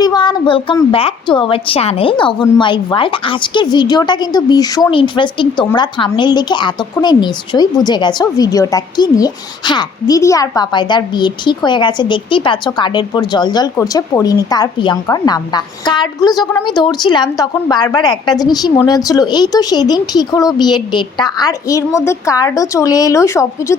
Welcome back to our channel Nabon my world আজকের ভিডিওটা কিন্তু ভীষণ ইন্টারেস্টিং তোমরা থামনেল দেখে এতক্ষণে নিশ্চয়ই বুঝে গেছো ভিডিওটা কি নিয়ে। হ্যাঁ দিদি আর পাপাইদার বিয়ে ঠিক হয়ে গেছে। দেখতেই পাচ্ছ কার্ডের উপর জলজল করছে পরিণীতা আর প্রিয়ঙ্কার নামটা। কার্ডগুলো যখন আমি ধরছিলাম, তখন বারবার একটা জিনিসই মনে হচ্ছিল, এই তো সেই দিন ঠিক হলো বিয়ের ডেটটা আর এর মধ্যে কার্ডও চলে এলো সব কিছু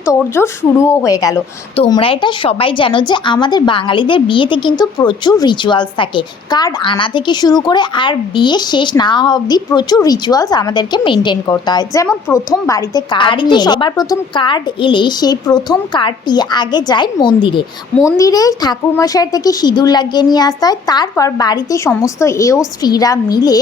তোড়জোড় শুরুও হয়ে গেল। তোমরা এটা সবাই জানো যে আমাদের বাঙালিদের বিয়েতে কিন্তু প্রচুর রিচুয়ালস থাকে। কার্ড আনা থেকে শুরু করে আর বিয়ে শেষ না হওয়া অবধি প্রচুর রিচুয়ালস আমাদেরকে মেনটেন করতে হয়। যেমন প্রথম বাড়িতে কার্ড নিয়ে সবার প্রথম কার্ড এলে সেই প্রথম কার্ডটি আগে যায় মন্দিরে। মন্দিরে ঠাকুরমশাই থেকে সিঁদুর লাগিয়ে নিয়ে আসতে হয়। তারপর বাড়িতে সমস্ত এও স্ত্রীরা মিলে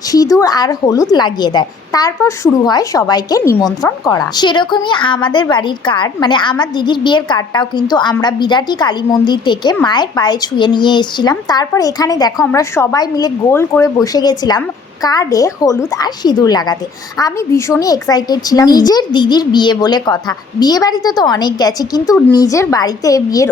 সিঁদুর আর হলুদ লাগিয়ে দেয়। তারপর শুরু হয় সবাইকে নিমন্ত্রণ করা। সেরকমই আমাদের বাড়ির কার্ড মানে আমার দিদির বিয়ের কার্ডটাও কিন্তু আমরা বিরাটি কালী মন্দির থেকে মায়ের পায়ে ছুঁয়ে নিয়ে এসেছিলাম। তারপর এখানে দেখো আমরা সবাই মিলে গোল করে বসে গেছিলাম কার্ডে হলুদ আর সিঁদুর লাগাতে। আমি ভীষণই এক্সাইটেড ছিলাম নিজের দিদির বিয়ে বলে কথা। বিয়ে বাড়িতে তো অনেক গেছে, কিন্তু নিজের বাড়িতে বিয়ের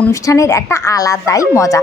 অনুষ্ঠানের একটা আলাদাই মজা।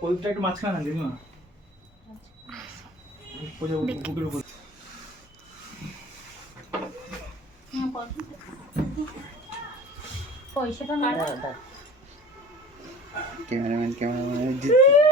প্রদীপটা একটু মাঝখানে না। ক্যামেরাম্যান ক্যামেরাম্যান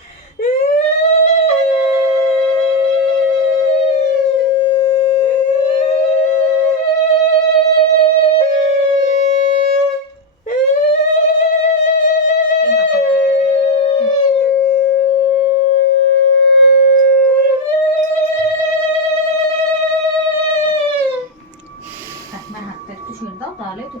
নিন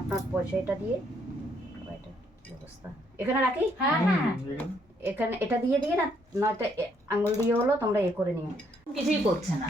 আপনার দিয়ে। এটা এখানে রাখি? হ্যাঁ হ্যাঁ। এখানে এটা দিয়ে দিয়ে না? নয়তো আঙুল দিয়ে হলো তোমরা এ করে নিও। কিছুই করছে না।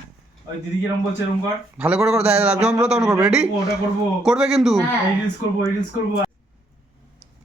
ওই দিদি কিরম বলছে এরকম কর ভালো করে করে দেয় বলো তখন করবে। রেডি ওটা করব। করবে কিন্তু। এই রিলস করব এই রিলস করব।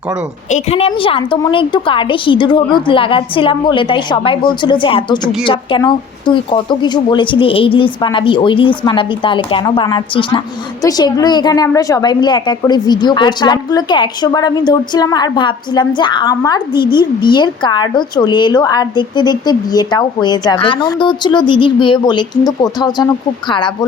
করো। এখানে আমি শান্ত মনে একটু কার্ডে সিঁদুর হলুদ লাগাচ্ছিলাম বলে তাই সবাই বলছিল যে এত চুপচাপ কেন? তুই কত কিছু বলেছিলি এই রিলস বানাবি ওই রিলস বানাবি তাহলে কেন বানাচ্ছিস না? তো সেগুলো এখানে আমরা সবাই মিলে এক এক করে ভিডিও করছিলাম। কার্ডগুলোকে একশো বার আমি ধরছিলাম আর ভাবছিলাম যে আমার দিদির বিয়ের কার্ডও চলে এলো আর দেখতে দেখতে বিয়েটাও হয়ে যাবে। আনন্দ হচ্ছিল দিদির বিয়ে বলে কিন্তু কোথাও যেন খুব খারাপও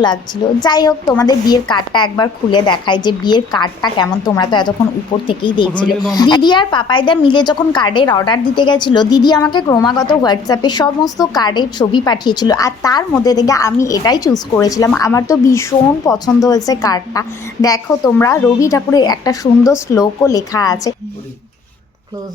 লাগছিল। যাই হোক তোমাদের বিয়ের কার্ডটা একবার খুলে দেখায় যে বিয়ের কার্ডটা কেমন তোমরা তো এতক্ষণ উপর থেকেই দেখছিলে। দিদি আর পাপাইদা মিলে যখন কার্ডের অর্ডার দিতে গেছিল দিদি আমাকে ক্রমাগত হোয়াটসঅ্যাপে সমস্ত কার্ডের ছবি পাঠিয়েছিল। আর তার মধ্যে থেকে আমি এটাই চুজ করেছিলাম। আমার তো ভীষণ পছন্দ হয়েছে কার্ডটা। দেখো তোমরা রবি ঠাকুরের একটা সুন্দর শ্লোকও লেখা আছে।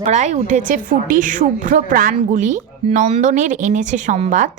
ধরাই উঠেছে ফুটি শুভ্র প্রাণগুলি নন্দনের এনেছে সংবাদ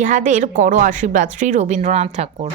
ইহাদের করো আশীর্বাদ শ্রী রবীন্দ্রনাথ ঠাকুর।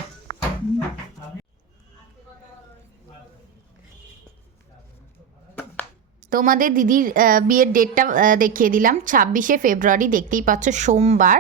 তোমাদের দিদির বিয়ের ডেটটা দেখিয়ে দিলাম। ছাব্বিশে ফেব্রুয়ারি, দেখতেই পাচ্ছ সোমবার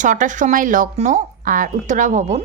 ছটার সময় লগ্ন আর উত্তরা ভবন।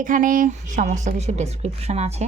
এখানে সমস্ত কিছু ডেসক্রিপশন আছে।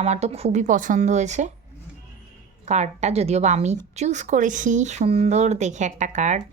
আমার তো খুবই পছন্দ হয়েছে। কার্ডটা যদিও বা আমি চুজ করেছি, সুন্দর দেখে একটা কার্ড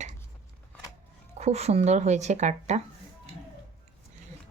খুব সুন্দর হয়েছে কার্ডটা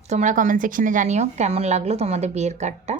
তোমরা কমেন্ট সেকশনে জানিও কেমন লাগল তোমাদের বিয়ের কার্ডটা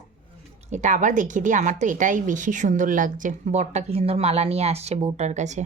এটা আবার দেখিয়ে দিই। আমার তো এটাই বেশি সুন্দর লাগছে। বরটা কি সুন্দর মালা নিয়ে আসছে বউটার কাছে।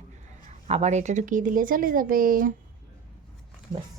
আবার এটা ঢুকিয়ে দিলে চলে যাবে? ব্যাস।